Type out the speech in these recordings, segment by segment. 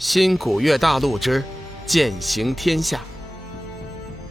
新古月大陆之剑行天下，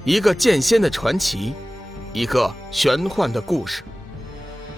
一个剑仙的传奇，一个玄幻的故事，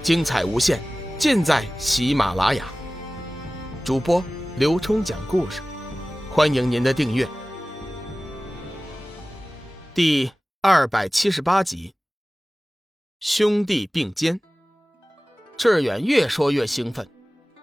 精彩无限，尽在喜马拉雅。主播刘冲讲故事，欢迎您的订阅。第二百七十八集，兄弟并肩。志远越说越兴奋，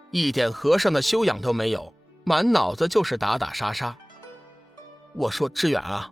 一点和尚的修养都没有。满脑子就是打打杀杀。我说志远啊，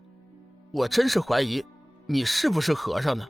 我真是怀疑你是不是和尚呢。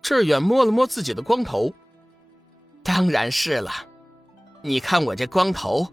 志远摸了摸自己的光头，当然是了。你看我这光头，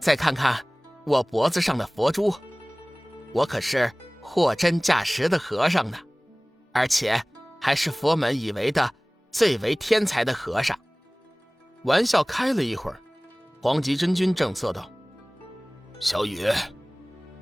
再看看我脖子上的佛珠，我可是货真价实的和尚呢，而且还是佛门以为的最为天才的和尚。玩笑开了一会儿，黄极真君正色道。小雨，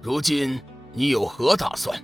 如今你有何打算？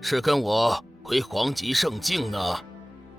是跟我回黄极圣境呢，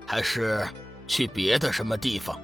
还是去别的什么地方？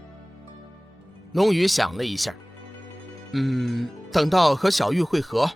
龙宇想了一下，嗯，等到和小玉会合，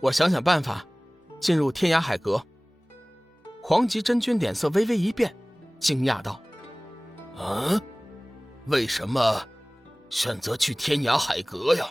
我想想办法，进入天涯海阁。黄极真君脸色微微一变，惊讶道：“啊，为什么选择去天涯海阁呀？”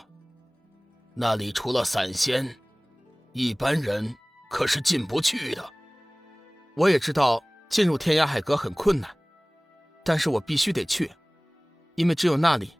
那里除了散仙，一般人可是进不去的。我也知道进入天涯海阁很困难，但是我必须得去，因为只有那里，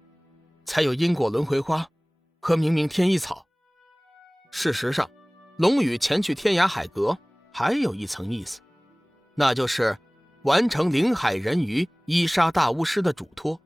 才有因果轮回花和明明天意草。事实上，龙宇前去天涯海阁还有一层意思，那就是完成灵海人鱼伊莎大巫师的嘱托，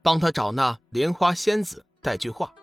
帮他找那莲花仙子带句话。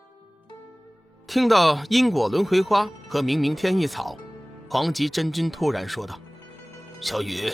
听到因果轮回花和明明天意草，黄极真君突然说道：“小雨，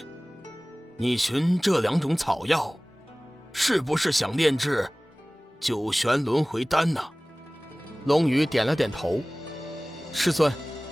你寻这两种草药，是不是想炼制九玄轮回丹呢？”龙宇点了点头：“师尊，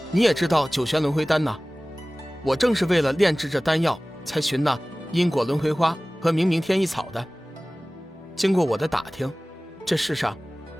你也知道九玄轮回丹呐？我正是为了炼制这丹药，才寻那因果轮回花和明明天意草的。经过我的打听，这世上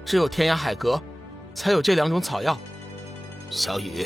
只有天涯海阁。”才有这两种草药，小雨，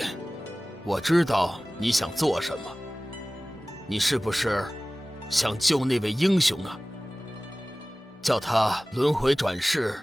我知道你想做什么。你是不是想救那位英雄啊？叫他轮回转世，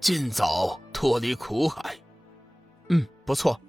尽早脱离苦海。嗯，不错。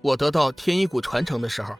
我得到天一谷传承的时候，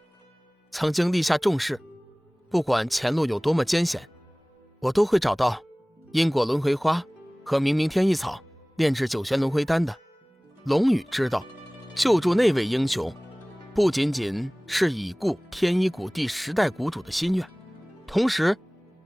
曾经立下重誓，不管前路有多么艰险，我都会找到因果轮回花和明明天一草，炼制九玄轮回丹的。龙宇知道，救助那位英雄，不仅仅是已故天一谷第十代谷主的心愿，同时，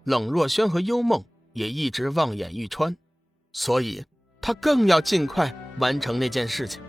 冷若轩和幽梦也一直望眼欲穿，所以他更要尽快完成那件事情。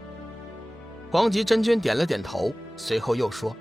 黄极真君点了点头，随后又说：“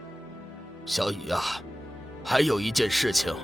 小雨啊，还有一件事情，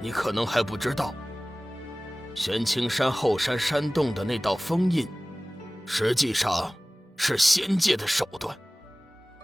你可能还不知道。玄青山后山山洞的那道封印，实际上……”是仙界的手段，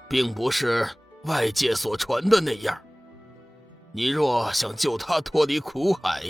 并不是外界所传的那样。你若想救他脱离苦海，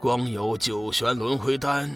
光有九玄轮回丹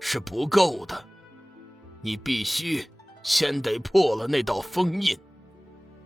是不够的，你必须先得破了那道封印。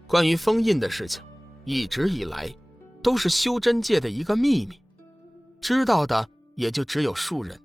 关于封印的事情，一直以来都是修真界的一个秘密，知道的也就只有数人。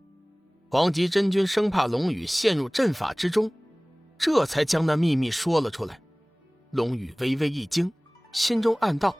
黄极真君生怕龙宇陷入阵法之中。这才将那秘密说了出来，龙宇微微一惊，心中暗道：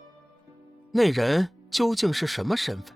那人究竟是什么身份？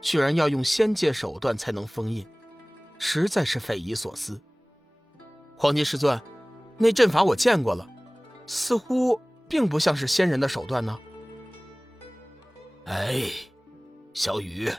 居然要用仙界手段才能封印，实在是匪夷所思。黄金师尊，那阵法我见过了，似乎并不像是仙人的手段呢。哎，小雨，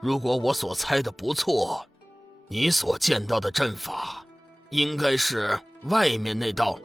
如果我所猜的不错，你所见到的阵法。应该是外面那道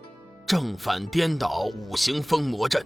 正反颠倒五行封魔阵。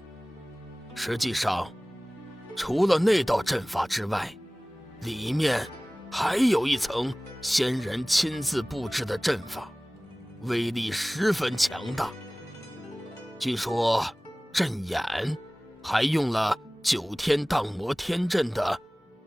实际上，除了那道阵法之外，里面还有一层仙人亲自布置的阵法，威力十分强大。据说阵眼还用了九天荡魔天阵的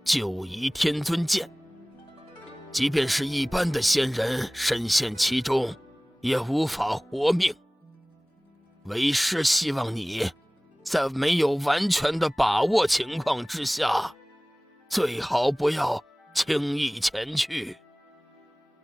九仪天尊剑。即便是一般的仙人身陷其中，也无法活命。为师希望你，在没有完全的把握情况之下，最好不要轻易前去。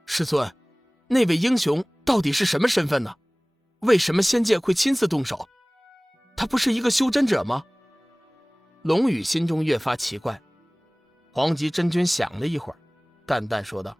师尊，那位英雄到底是什么身份呢？为什么仙界会亲自动手？他不是一个修真者吗？龙宇心中越发奇怪。黄极真君想了一会儿，淡淡说道：“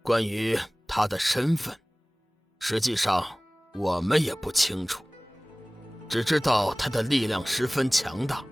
关于他的身份，实际上我们也不清楚。”只知道他的力量十分强大，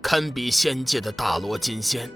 堪比仙界的大罗金仙。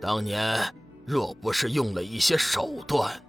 当年若不是用了一些手段，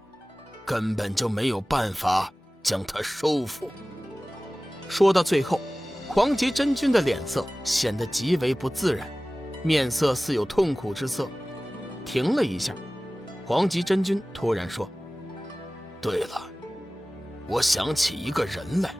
根本就没有办法将他收服。说到最后，黄极真君的脸色显得极为不自然，面色似有痛苦之色。停了一下，黄极真君突然说：“对了，我想起一个人来。”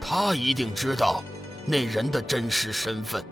他一定知道那人的真实身份，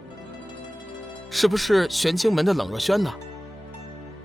是不是玄清门的冷若轩呢？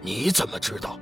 你怎么知道？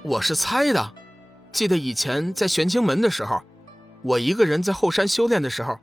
我是猜的。记得以前在玄清门的时候，我一个人在后山修炼的时候，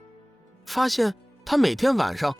发现他每天晚上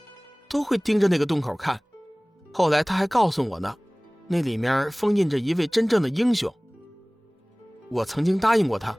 都会盯着那个洞口看。后来他还告诉我呢，那里面封印着一位真正的英雄。我曾经答应过他，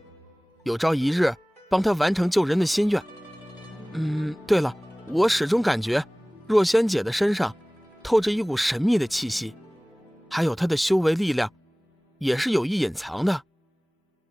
有朝一日。帮他完成救人的心愿。嗯，对了，我始终感觉若仙姐的身上透着一股神秘的气息，还有她的修为力量也是有意隐藏的。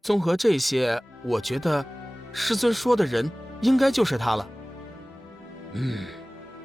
综合这些，我觉得师尊说的人应该就是他了。嗯，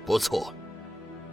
不错，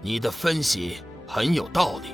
你的分析很有道理。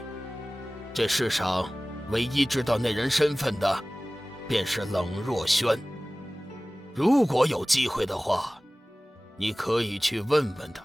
这世上唯一知道那人身份的，便是冷若轩。如果有机会的话，你可以去问问他。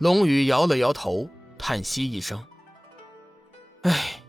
龙宇摇了摇头，叹息一声：“哎，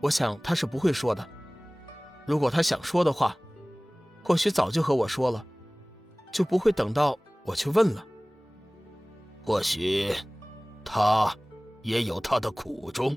我想他是不会说的。如果他想说的话，或许早就和我说了，就不会等到我去问了。或许，他也有他的苦衷。”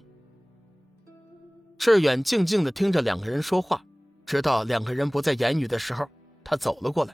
志远静静的听着两个人说话，直到两个人不再言语的时候。他走了过来，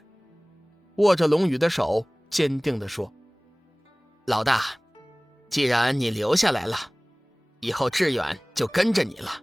握着龙宇的手，坚定地说：“老大，既然你留下来了，以后志远就跟着你了。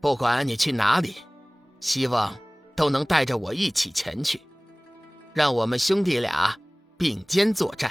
不管你去哪里，希望都能带着我一起前去，让我们兄弟俩并肩作战。”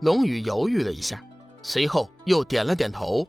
龙宇犹豫了一下，随后又点了点头：“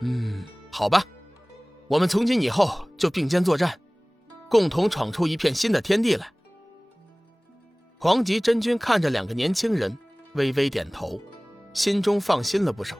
嗯，好吧，我们从今以后就并肩作战。”共同闯出一片新的天地来。黄极真君看着两个年轻人，微微点头，心中放心了不少。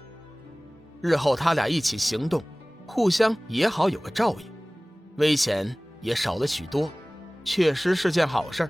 日后他俩一起行动，互相也好有个照应，危险也少了许多，确实是件好事。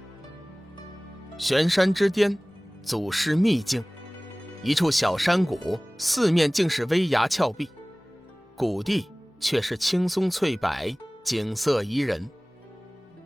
玄山之巅，祖师秘境，一处小山谷，四面竟是危崖峭壁，谷地却是青松翠柏，景色宜人。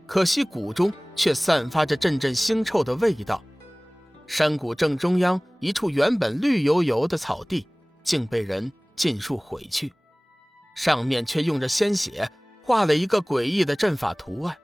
可惜谷中却散发着阵阵腥臭的味道，山谷正中央一处原本绿油油的草地，竟被人尽数毁去，上面却用着鲜血画了一个诡异的阵法图案。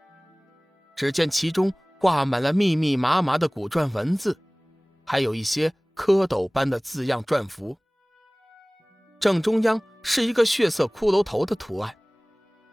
只见其中挂满了密密麻麻的古篆文字，还有一些蝌蚪般的字样篆符。正中央是一个血色骷髅头的图案，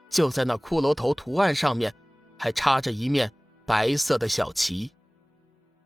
就在那骷髅头图案上面。还插着一面白色的小旗，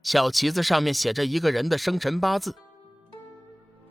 小旗子上面写着一个人的生辰八字。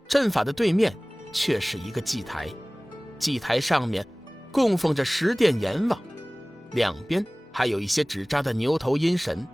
阵法的对面却是一个祭台，祭台上面供奉着十殿阎王，两边还有一些纸扎的牛头阴神、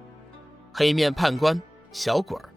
黑面判官、小鬼儿。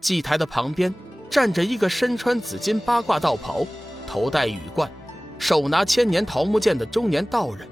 祭台的旁边站着一个身穿紫金八卦道袍、头戴羽冠、手拿千年桃木剑的中年道人。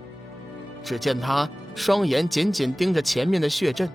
只见他双眼紧紧盯着前面的血阵，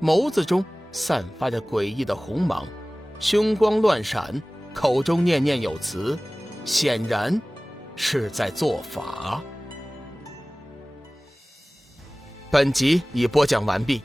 眸子中散发着诡异的红芒，凶光乱闪，口中念念有词，显然是在做法。本集已播讲完毕，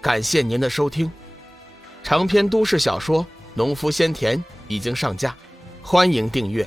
感谢您的收听。长篇都市小说《农夫先田》已经上架，欢迎订阅。